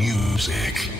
music.